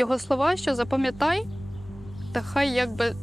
його слова, що запам'ятай, та хай як би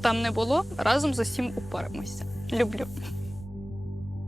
там не було, разом з усім упоримося. Люблю.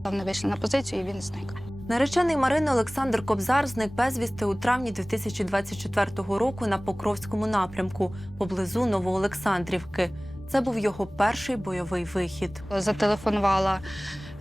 Вони вийшли на позицію, і він зник. Наречений Марини Олександр Кобзар зник безвісти у травні 2024 року на Покровському напрямку поблизу Новоолександрівки. Це був його перший бойовий вихід. Зателефонувала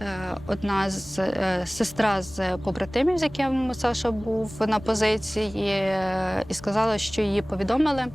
е, одна з е, сестра з побратимів, з яким Саша був на позиції, е, і сказала, що її повідомили,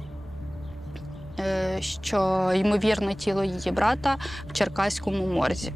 що ймовірно тіло її брата в Черкаському морзі.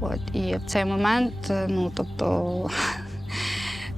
От, і в цей момент, ну тобто.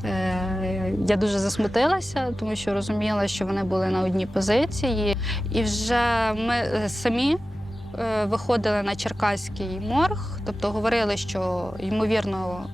Е, Я дуже засмутилася, тому що розуміла, що вони були на одній позиції. І вже ми е, самі е, виходили на Черкаський морг, тобто говорили, що ймовірно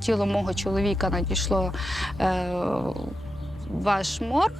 тіло мого чоловіка надійшло в ваш морг.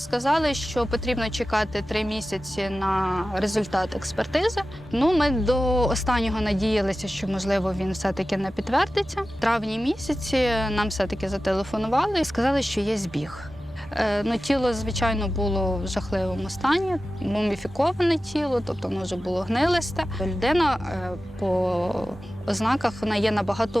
Сказали, що потрібно чекати три місяці на результат експертизи. Ну, ми до останнього надіялися, що можливо він все-таки не підтвердиться. В травні місяці нам все-таки зателефонували і сказали, що є збіг. Е, Ну, тіло, звичайно, було в жахливому стані, муміфіковане тіло, тобто воно вже було гнилисте. Людина е, по ознаках вона є набагато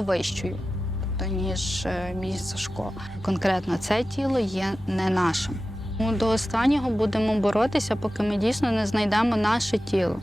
вищою, тобто, ніж е, мій Сашко. Конкретно це тіло є не нашим. До останнього будемо боротися, поки ми дійсно не знайдемо наше тіло.